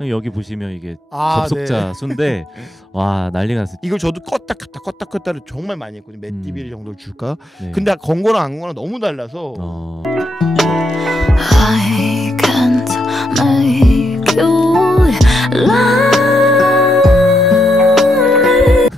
형 여기 보시면 이게 아, 접속자 네. 수인데 와 난리가 났어. 이걸 저도 껐다 켰다 껐다 켰다를 정말 많이 했거든요. 몇 음. dB 정도를 줄까? 네. 근데 건거랑 안 건거랑 너무 달라서 어.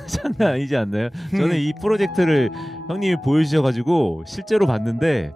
장난 아니지 않나요? 음. 저는 이 프로젝트를 형님이 보여주셔가지고 실제로 봤는데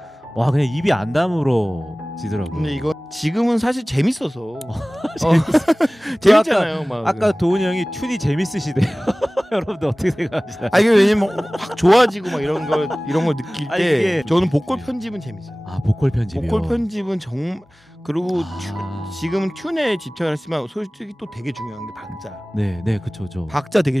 와 그냥 입이 안 다물어지더라고요. 근데 이거 지금은 사실 재밌어서 재밌- 재밌잖아요. 막. 아까 도훈이 형이 튠이 재밌으시대요. 여러분들 어떻게 생각하시나요? 아 이게 왜냐면 확 좋아지고 막 이런 걸 이런 걸 느낄 아, 때 이게- 저는 보컬 편집은 재밌어요. 아 보컬 편집이요. 보컬 편집은 정말 그리고 아. 튜- 지금은 튠에 집착했지만 솔직히 또 되게 중요한 게 박자. 네, 네, 그쵸, 저. 박자 되게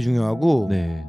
중요하고 네.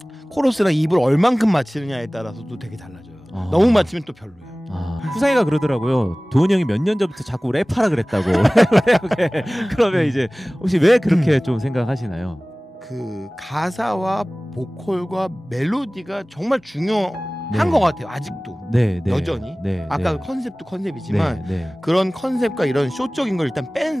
코러스랑 입을 얼만큼 맞추느냐에 따라서도 되게 달라져요. 아. 너무 맞추면 또 별로예요. 아, 후상이가 그러더라고요. 도훈이 형이 몇 년 전부터 자꾸 랩하라 그랬다고. 그러면 이제 혹시 왜 그렇게 음. 좀 생각하시나요? 그 가사와 보컬과 멜로디가 정말 중요한 네. 것 같아요. 아직도. 네, 네. 여전히? 네. 아까 네. 컨셉도 컨셉이지만 네, 네. 그런 컨셉과 이런 쇼적인 걸 일단 뺀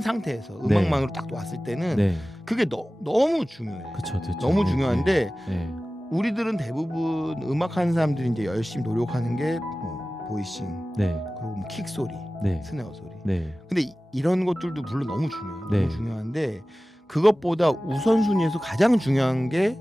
상태에서 네. 음악만으로 딱 놨을 때는 네. 그게 너, 너무 중요해요. 그쵸, 그쵸. 너무 네, 중요한데 네. 우리들은 대부분 음악 하는 사람들이 이제 열심히 노력하는 게 뭐, 보이싱 네. 그리고 뭐킥 소리, 네. 스네어 소리. 네. 근데 이, 이런 것들도 물론 너무 중요해요. 네. 너무 중요한데 그것보다 우선순위에서 가장 중요한 게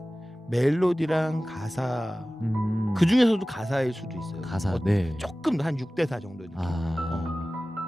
멜로디랑 가사. 음. 그 중에서도 가사일 수도 있어요. 가사. 어, 네. 조금 더 한 6대 4 정도 느낌. 아.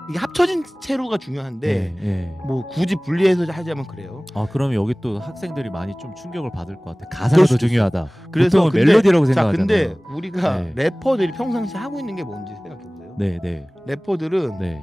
이게 합쳐진 채로가 중요한데 네. 네. 뭐 굳이 분리해서 하자면 그래요. 아, 그러면 여기 또 학생들이 많이 좀 충격을 받을 것 같아. 가사가 더 중요하다. 그래서 보통은 근데- 멜로디라고 자, 생각하잖아요. 근데 우리가 네. 래퍼들이 평상시 하고 있는 게 뭔지 생각해 보세요. 네, 네. 래퍼들은 네.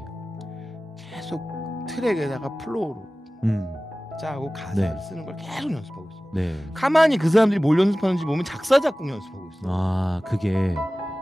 계속 트랙에다가 flow로 음. 짜고 가사를 네. 쓰는 걸 계속 연습하고 있어. 네. 가만히 그 사람들이 뭘 연습하는지 보면 작사 작곡 연습하고 있어. 아, 그게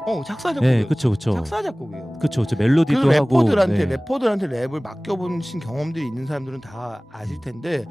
어, 작사 작곡. 네, 그쵸, 그쵸. 작사 작곡이에요. 그쵸, 그쵸. 멜로디도 그래서 하고 래퍼들한테 네. 래퍼들한테 랩을 맡겨보신 경험들이 있는 사람들은 다 아실 텐데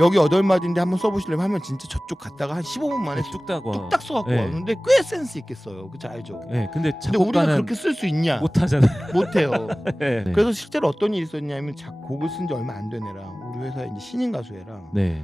여기 여덟 마디인데 한번 써보실래면 하면 진짜 저쪽 갔다가 한 15분 만에 네, 뚝딱 와. 뚝딱 써갖고 네. 왔는데 꽤 센스 있겠어요. 그쵸 알죠? 네, 근데 근데 우리가 그렇게 쓸 수 있냐? 못 하잖아요. 못해요. 네. 그래서 실제로 어떤 일이 있었냐면 작 곡을 쓴 지 얼마 안 된 애랑 우리 회사에 이제 신인 가수 애랑 네.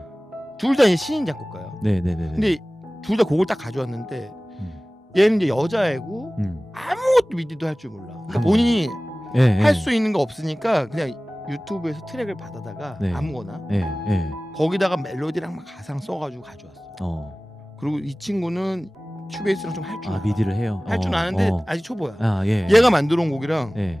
둘 다 신인 작곡가요. 네, 네, 네. 네. 근데 둘 다 곡을 딱 가져왔는데 음. 얘는 이제 여자애고 음. 아무것도 미디도 할 줄 몰라. 그러니까. 본인이 네, 네. 할수 있는 거 없으니까 그냥 유튜브에서 트랙을 받아다가 네. 아무거나 네, 네. 거기다가 멜로디랑 막 가상 써가지고 가져왔어. 어. 그리고 이 친구는 큐베이스랑 좀 할줄 아, 알아. 미디를 해요. 할 줄 어, 아는데 어. 아직 초보야. 아, 예. 얘가 만들어 온 곡이랑 예.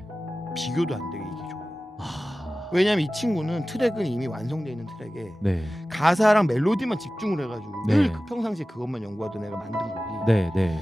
비교도 안 되게 이게 좋아. 아. 왜냐면 이 친구는 트랙은 이미 완성돼 있는 트랙에 네. 가사랑 멜로디만 집중을 해가지고 네. 늘 평상시에 그것만 연구하던 애가 만든 곡이 네, 네.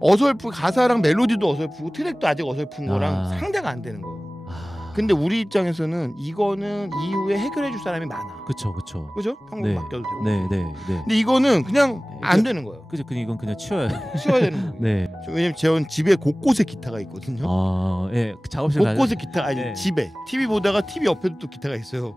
어설프 가사랑 멜로디도 어설프고 트랙도 아직 어설픈 거랑 아. 상대가 안 되는 거예요. 아. 근데 우리 입장에서는 이거는 이후에 해결해 줄 사람이 많아. 그쵸, 그쵸. 그죠? 평범 네. 맡겨도 되고. 네, 네, 네. 근데 이거는 그냥 네, 안 되는 거예요. 그죠, 그 이건 그냥 치워야. 쉬어야 되는 거예요. 네. 왜냐면 제 집에 곳곳에 기타가 있거든요. 아, 예. 그 작업실 곳곳에 기타 아니 네. 집에 TV 보다가 TV 옆에도 또 기타가 있어요.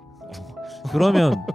그러면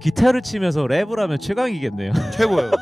기타를 치면서 랩을 하면 최강이겠네요. 최고예요.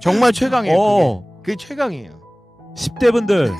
정말 최강이에요. 어. 그게 최강이에요. 10대 분들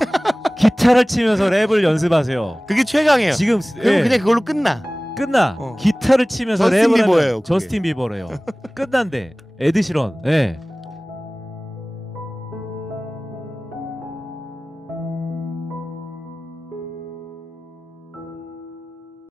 기타를 치면서 랩을 연습하세요. 그게 최강이에요. 지금 그럼 예, 그냥 그걸로 끝나. 끝나. 어. 기타를 치면서 저스틴 랩을 비버예요, 하면 그게. 저스틴 비버래요. 끝난대. 에드시런. 예.